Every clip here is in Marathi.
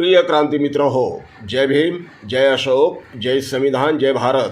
प्रिय क्रांती मित्र हो जय भीम जय अशोक जय संविधान जय भारत.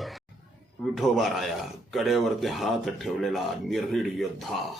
विठोबाराया कडेवरती हात ठेवलेला निर्भीड योद्धा.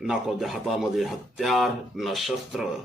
ना कोणत्या हातामध्ये हत्यार न शस्त्र.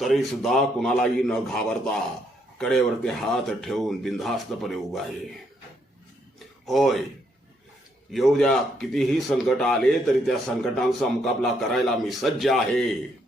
तरी सुद्धा कुणालाही न घाबरता कडेवरती हात ठेवून बिनधास्तपणे उभा आहे. होय येऊ द्या कितीही संकट आले तरी त्या संकटांचा मुकाबला करायला मी सज्ज आहे.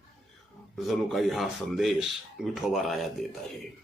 जणू काही हा संदेश विठोबाराया देत आहे.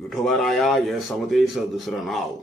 विठोबाराया या समतेचं दुसरं नाव.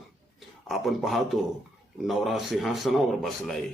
आपण पाहतो नवरा सिंहासनावर बसलाय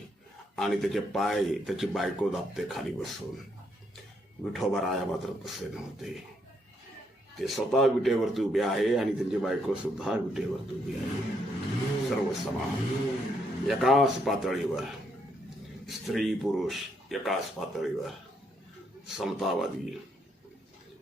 आणि त्याचे पाय त्याची बायको दाबते खाली बसून. विठोबाराया मात्र तसे नव्हते. ते स्वतः विटेवरती उभे आहे आणि त्यांची बायको सुद्धा विटेवरती उभी आहे. सर्व समान. एकाच पातळीवर. स्त्री पुरुष एकाच पातळीवर. समतावादी.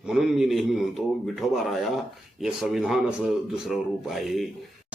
म्हणून मी नेहमी म्हणतो विठोबाराया हे संविधानाचं दुसरं रूप आहे.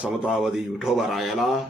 समतावादी विठोबारायाला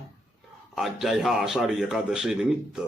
आजच्या ह्या आषाढी एकादशी निमित्त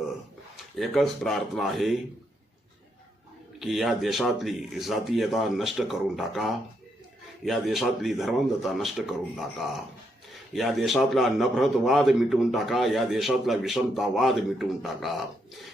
एकच प्रार्थना आहे की या देशातली जातीयता नष्ट करून टाका या देशातली धर्मांधता नष्ट करून टाका या देशातला नफरतवाद मिटवून टाका या देशातला विषमतावाद मिटवून टाका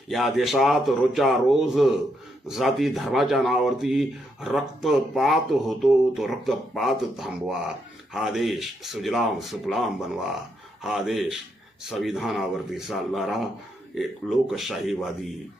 या देशात रोजच्या रोज जाती धर्माच्या नावावरती रक्तपात होतो तो रक्तपात थांबवा. हा देश सुजलाम सुफलाम बनवा. हा देश संविधानावरती चालणारा एक लोकशाहीवादी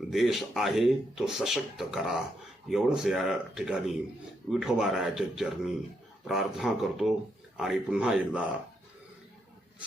देश आहे तो सशक्त करा. एवढंच या ठिकाणी विठोबारायाच्या चरणी प्रार्थना करतो आणि पुन्हा एकदा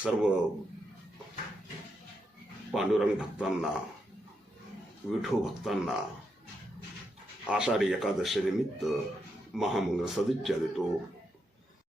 सर्व पांडुरंग भक्तांना विठू भक्तांना आषाढी एकादशीनिमित्त महामंगल सदिच्छा देतो.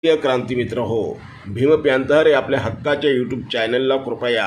क्रांती मित्र हो भीम प्यांतर या आपल्या हक्काच्या यूट्यूब चॅनलला कृपया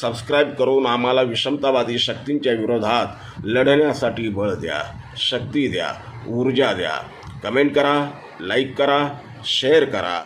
सबस्क्राईब करून आम्हाला विषमतावादी शक्तींच्या विरोधात लढण्यासाठी बळ द्या शक्ती द्या ऊर्जा द्या. कमेंट करा लाईक करा शेअर करा.